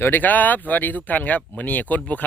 สวัสดีครับ สวัสดีทุกท่านครับมื้อนี้คนผู้ค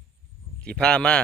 ำสีผ้ามา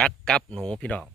ดักกับหนูพี่น้อง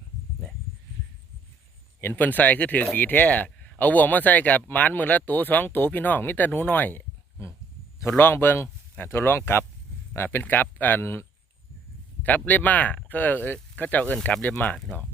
เห็นเพิ่นใส่คือถือสีแท้เอาบ่วงมาใส่กับมานมือละตัวสองตัวพี่น้องมีแต่หนูน้อยทดลองเบิงทดลองกับเป็นกับอันกับเล็บมาเขาเขาเจ้าเอิ้นกับเล็บมาพี่น้อง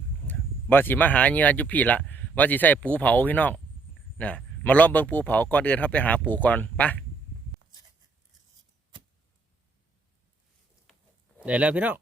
บ่สิมาหาเหยื่อยู่พี่ละว่าสิใส่ปูเผาพี่น้องนะมาลองเบิงปูเผาก่อนอื่นเขาไปหาปูก่อนไป ได้แล้วพี่น้อง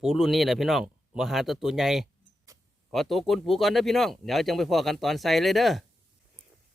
ปูรุ่นนี้แหละพี่น้องมาหาตัวตัวใหญ่ขอตัวกุนปูก่อนเด้อพี่น้อง เดี๋ยวจังไปพอกันตอนใส่เลยเด้อ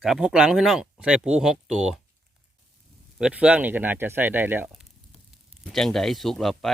กับหกหลังพี่น้อง ใส่ปูหกตัวเปิดเฟืองนี่ก็น่าจะใส่ได้แล้ว จังไดสุกเราไป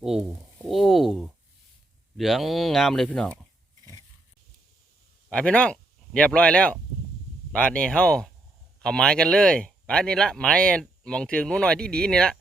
โอ้โอ้เหลืองงามเลยพี่น้องไปพี่น้องเรียบร้อยแล้ว บาดนี้เฮาเข้าไม้กันเลย บาดนี้ละไม้ มองเถืองนู้นหน่อยที่ดีนี่ละ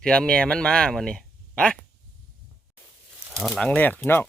เถื่อแม่มันมามันนี่ปะเอาหลังแรกพี่น้อง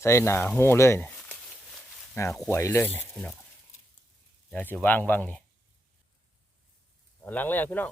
ใส่หนาหูเลยนี่หนาขวยเลยนี่พี่น้องเดี๋ยวสิว่างว่างนี่เอาหลังแรกพี่น้อง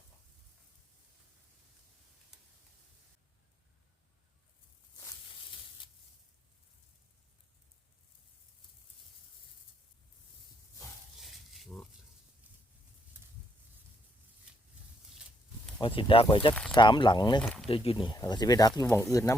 ว่าสิดักไว้จักสามหลังนะครับเดี๋ยวอยู่นี่แล้วก็สิไปดักอยู่หม่องอื่นน้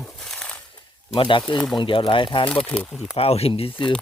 ำมาดักอยู่หม่องเดียวหลายทานบ่ถือสิฟ้าวทิมซื่อ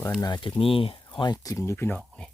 ว่าน่าจะมีห้อยกินอยู่พี่น้องนี่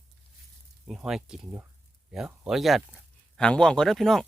มีห้อยกินอยู่ เดี๋ยวขออนุญาตหางบ่วงก่อนเด้อพี่น้อง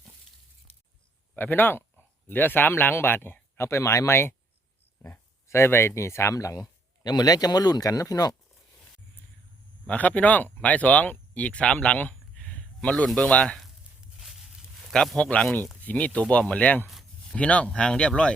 ไปพี่น้อง เหลือสามหลังบาทนี่ยเอาไปหมายไหมใส่ไว้นี่สามหลังเดี๋ยวเหมือนแรกจะมาลุ้นกันนะพี่น้อง มาครับพี่น้องหมายสองอีกสามหลัง มาลุ้นเบิ่งว่า กับหกหลังนี่สิมีตัวบอมมาแรงพี่น้องห่างเรียบร้อย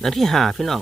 หลังที่หาพี่น้อง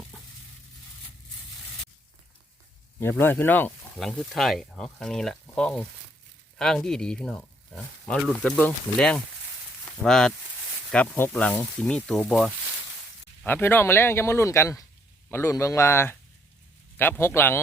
เรียบร้อยพี่น้อง หลังสุดท้ายเอาทางนี้ละข้องทางดีดีพี่น้องมาหลุดกันเบิ้งมาแรงว่ากับหกหลังสิมีตัวบอเอาพี่น้องมาแรงจะมาลุ้นกัน มาลุ้นเบิ้งว่ากับหกหลัง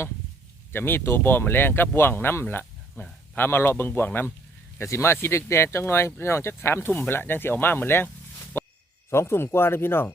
จะมีตัวบอมาแรงกับบ่วงน้ำละนะพามาเลาะเบิ้งบ่วงน้ำ กสิมาสีดึกแดดจังหน่อยพี่น้องจักสามทุ่มไปละจังสิออกมาเหมือนแรงสองทุ่มกว่าเลยพี่น้อง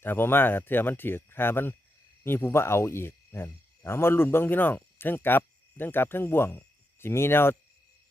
แต่พอมาก็เถื่อมันถือกถ้ามันมีผู้มาเอาอีกนั่นเอามาลุ่นเบิ้งพี่น้องทั้งกลับทั้งกลับทั้งบ่วงสิมีแนว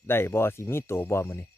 ได้บอสิมีโตบอมันนี่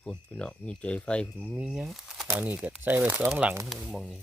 ฝุ่นพี่น้องมีใจไฟผมมีหยังทางนี้ก็ใส่ไว้สองหลังมองนี่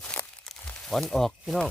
วันออกพี่น้อง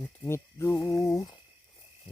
มิดมิดอยู่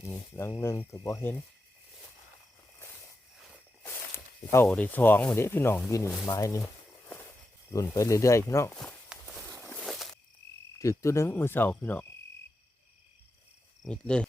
นี่หลังหนึ่งก็บ่เห็นเข้าได้สองเหมือนเด้พี่น้องอยู่นี่ไม้นี่รุ่นไปเรื่อยๆพี่น้องถึกตัวนึงมือเสาพี่น้องมิดเลย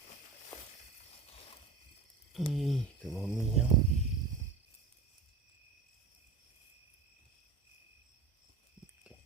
นี่ก็บ่มีหยัง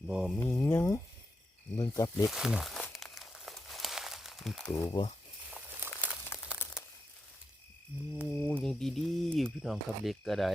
บ่มีหยังเบิ่งกับเล็กพี่น้อง ตัวบ่โอ้ยังดีๆอยู่พี่น้องครับเล็กก็ได้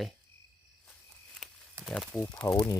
อย่าปูเผานี่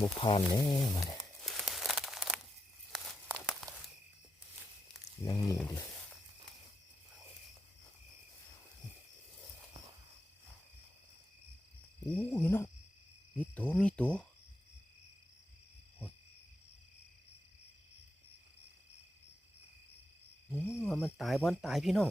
บุพานแน่มาเนี่ยยังนี่ดิโอ้พี่น้องมีตัวมีตัว อืมว่ายบอลตายพี่น้อง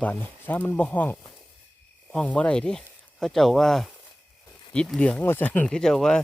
บานนี่ซามันบ่ห้อง ห้องบ่ได้ที่เขาเจ้าว่าติดเหลืองว่าสั่นเขาเจ้าว่า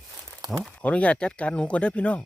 เนาะขออนุญาตจัดการหนูก่อนเด้อพี่น้อง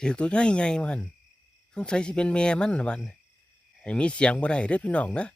ถือตัวใหญ่ใหญ่มันสงสัยสิเป็นแม่มันนะบันให้มีเสียงบ่ได้เด้อพี่น้องนะ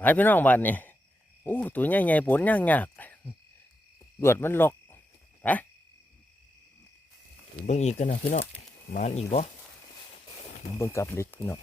ไปพี่น้องบ้านนี่โอ้ตัวใหญ่ใหญ่ปนยากยากดวดมันหลอกไปเบิ่งอีกกันนะพี่น้องมานอีกบ่เบิ่งกลับเล็กพี่น้อง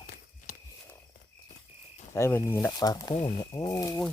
ใช้แบบนี้ละปลาโค้เนี่ยโอ้ย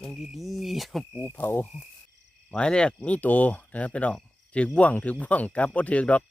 ยังดีๆปูเผาหมายแรกมีโตนะครับพี่น้องถือบ่วงถือบ่วงกลับบ่ถือดอก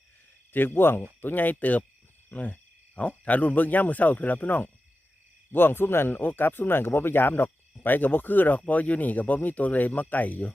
ถือบ่วงตัวใหญ่เติบนี่เอาถ้ารุ่นเบิ่งย่ามมือเศร้าพี่ละพี่น้อง บ่วงซุปนั้นโอ้กลับซุปนั้นก็บ่ไปยามดอก ไปก็บ่คือดอกพราะอยู่นี่ก็บ่มีตัวเลยมาไก่อยู่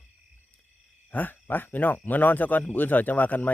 ฮะไปพี่น้องเมื่อนอนซะก่อนมื้ออื่นเสาร์จะว่ากันไหม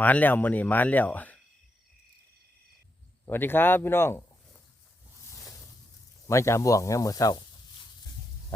มานแล้วมื้อนี้มานแล้วสวัสดีครับพี่น้อง มาจามบ่วงเนี่ยามมื้อเช้า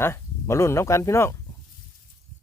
ฮะมาลุ้นน้ำกันพี่น้อง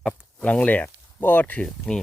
ครับหลังแหลกบ่อถือกนี่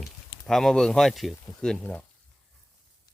พามาเบิ่งห้อยถือกขึ้นพี่น้อง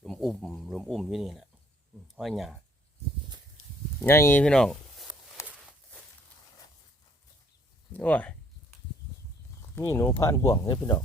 ลุมอุ้มลุมอุ้มอยู่นี่แหละห้อยหญ้า ใหญ่พี่น้องว้ายนี่หนูพานบ่วงเนี่ยพี่น้อง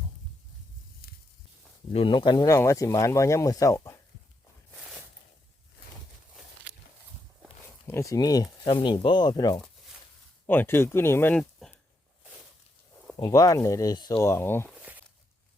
ลุ้นน้ำกันพี่น้องว่าสิมานบ่ยามมื้อเช้านี่สิมีซ้ำนี่บ่พี่น้องโอ้ยถือกูนี่มันผมว่านเนี่ยได้สอง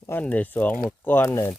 ว่านได้สองเมื่อก่อนเนี่ย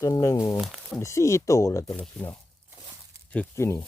ตัวหนึ่งสี่ตัวแล้วตัวละพี่น้อง ถือกูนี่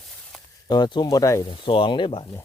แต่ว่าทุ่มบ่ได้เนี่ยสองได้บาทเนี่ย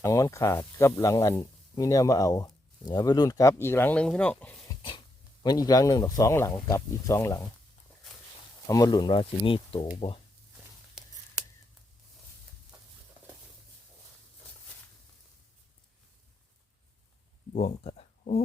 หลังมันขาดกับหลังอันมีเนี่ยมาเอาเดี๋ยวไปรุ่นกลับอีกหลังหนึ่งพี่น้องมันอีกหลังหนึ่งดอกสองหลังกลับอีกสองหลังเอามาหลุ่นว่าสิมีโตบ่บ่วงกะโอ้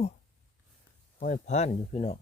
ห้อยพานอยู่พี่น้อง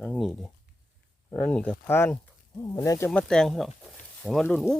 นั่งนี่ดินั่งนี่กับพาน มันแล้จะมาแต่งพี่น้องเดี๋ยวมารุ่นอู้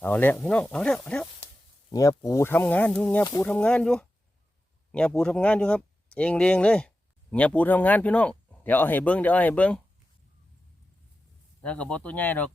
เอาแล้วพี่น้องเอาแล้วเอาแล้วเงียปูทำงานอยู่เงียปูทำงานอยู่เงียปูทำงานอยู่ครับ เองเรียงเลยเงียปูทำงานพี่น้องเดี๋ยวเอาให้เบิ้งเดี๋ยวเอาให้เบิ้งแล้วกับบตัวใหญ่ดอก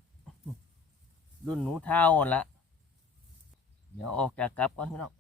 รุ่นหนูเท้าหั่นละเดี๋ยวออกจากกลับก่อนพี่น้อง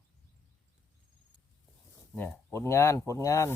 เนี่ยผลงานผลงาน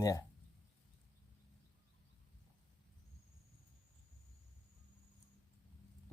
เนี่ย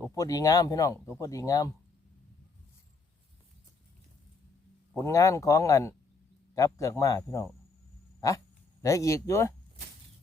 ตัวพอดีงามพี่น้อง ตัวพอดีงาม ผลงานของอันกับเกือกมาพี่น้องฮะเหลืออีกอยู่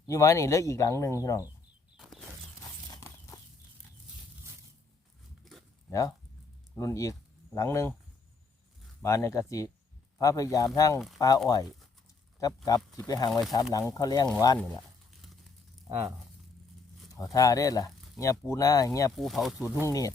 อยู่ไหมานี่เหลืออีกหลังหนึ่งพี่น้อง เดี๋ยวรุ่นอีกหลังหนึ่งบานในกสิพาพยายามทั้งปลาอ้อย กับกับที่ไปห่างไว้สามหลังเขาเลี้ยงว่านนี่แหละอ้าวขอท่าได้ล่ะ เงียปูหน้าเงียปูเผาสูตรทุ่งเนียด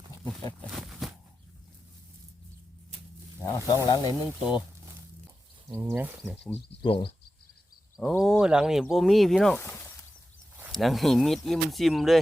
เอาสองหลังในหนึ่งตัวเนี่ยเนี่ยผมดวงโอ้หลังนี่โบมีพี่น้องหลังนี่มีดอิ่มซิมเลย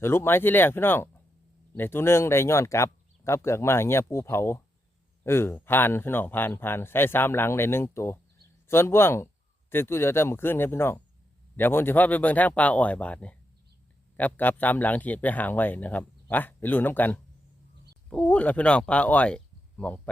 สรุปไม้ที่แรกพี่น้องได้ตัวนึงได้ย้อนกลับกลับเกือกมาเงียปูเผาเออผ่านพี่น้องผ่านผ่านใส่สามหลังได้หนึ่งตัว ส่วนบ่วงตึกตัวเดียวแต่เมื่อคืนครับพี่น้องเดี๋ยวผมจะพาไปเบิ่งทางปลาอ้อยบาทนี่ กับกับสามหลังที่ไปห่างไว้นะครับไปไปลุ้นน้ำกันปูดแล้วพี่น้องปลาอ้อยมองไป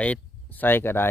ใส่ก็ได้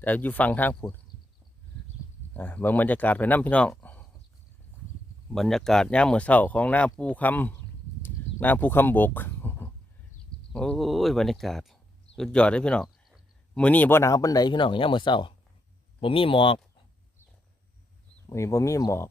แต่อยู่ฟังทางผุดอ่าเบิ่งบรรยากาศไปน้ำพี่น้องบรรยากาศย่ามเมื่อเช้าของหน้าภูคำหน้าภูคำบกโอ้ยบรรยากาศสุดยอดเลยพี่น้องมือนี้บ่หนาวปานใดพี่น้องยามมื้อเช้าบ่มีหมอกมือนี้บ่มีหมอก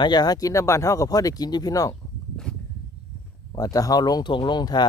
หาอยากหากินในบ้านเฮาก็พอได้กินอยู่พี่น้องว่าแต่เฮาลงทงลงทา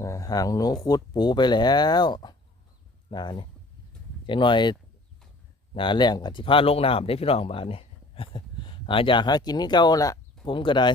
อ่าห่างหนูขุดปูไปแล้วหนานี่จังหน่อยหนาแรงก็สิพาลงน้ำได้พี่น้องบานนี่หาอยากหากินนี่เก่าละผมก็ได้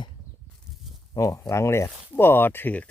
โอ้หลังแหลกบ่อถือก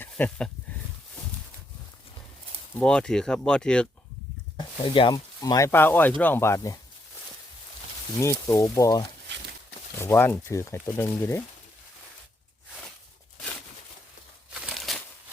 บ่อถือครับบ่อถือกพยายามหมายปลาอ้อยพี่น้องบาทเนี่ยมีโตบ่อ ว่านถือกให้ตัวหนึ่งอยู่เด้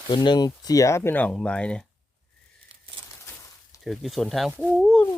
ตัวหนึ่งเสียพี่น้องหมายเนี่ยถือกอยู่ส่วนทางพูน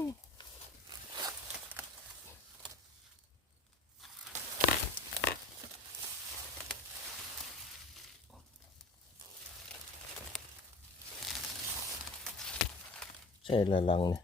ใช่ละลังเนี่ย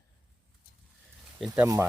เป็นตะหม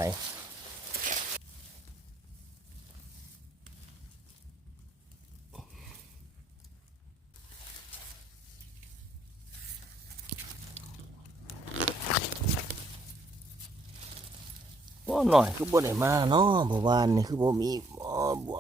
หน่อยคือบ่ได้มาเนาะเมื่วานนี่คือบ่มีบ่บ่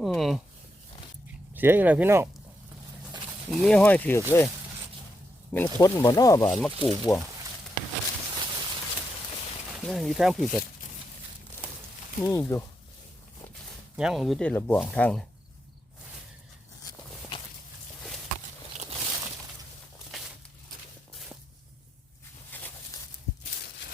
อืมสียอีกแล้วพี่น้องมีห้อยถือกเลยมันคนบ่นอบานมากูบ่วงนี่อยู่ทางผิดนี่อยู่ยังอยู่ได้ละบ่วงทางนี่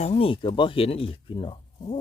หลังนี่ก็บ่เห็นอีกพี่น้องโอ้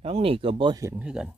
หลังนี่ก็บ่เห็นคือกัน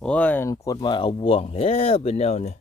โอ้ยมันคนมาเอาบ่วงแล้วเป็นแนวนี่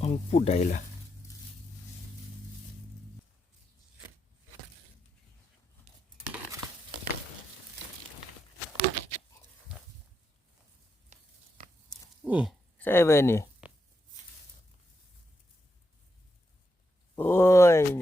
มันพูดใดล่ะนี่ใส่ไปนี่ โอ้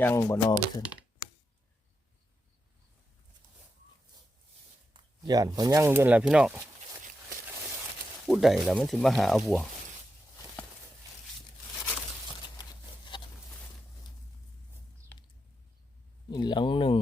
ยังบ่นอนสินย่านพอยังยืนแหละพี่น้องผู้ใดล่ะมันสิมาหาเอาบ่วงอีหลังหนึ่ง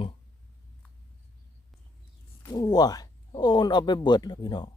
ว้าโอ้นเอาไปเบิดแล้วพี่น้อง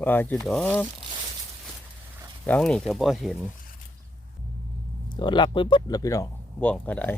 ว่าจุดดอกหลังนี้ก็บ่เห็น ตัวหลักไปบดแล้วพี่น้องบ่วงก็ได้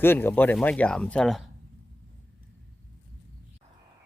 ขึ้นกับบ่ได้มายามซะละ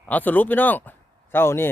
เอาสรุปพี่น้องเท่านี้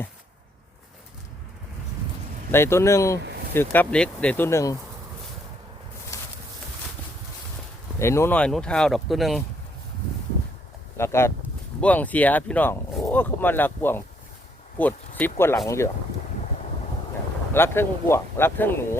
ได้ตัวหนึ่งถือกับเล็กได้ตัวหนึ่งได้หนูน้อยหนูเท้าดอกตัวหนึ่งแล้วก็บ่วงเสียพี่น้อง โอ้เขามาหลักบ่วงพูดซิบกว่าหลังอยู่ดอกรักเทิงบ่วงรักเทิงหนู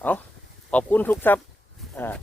เอาขอบคุณทุกทรัพย์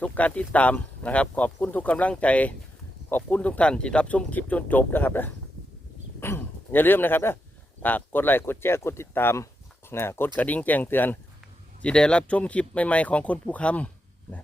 ทุกการติดตามนะครับ ขอบคุณทุกกำลังใจ ขอบคุณทุกท่านที่รับชมคลิปจนจบนะครับนะอย่าลืมนะครับนะฝากกดไลค์กดแชร์กดติดตามนะกดกระดิ่งแจ้งเตือนที่ได้รับชมคลิปใหม่ๆของคนผู้คำนะ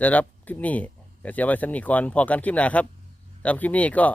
จะรับคลิปนี้จะเสียไว้สำนีก่อนพอกันคลิปหน้าครับสำหรับคลิปนี้ก็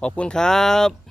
ขอบคุณครับ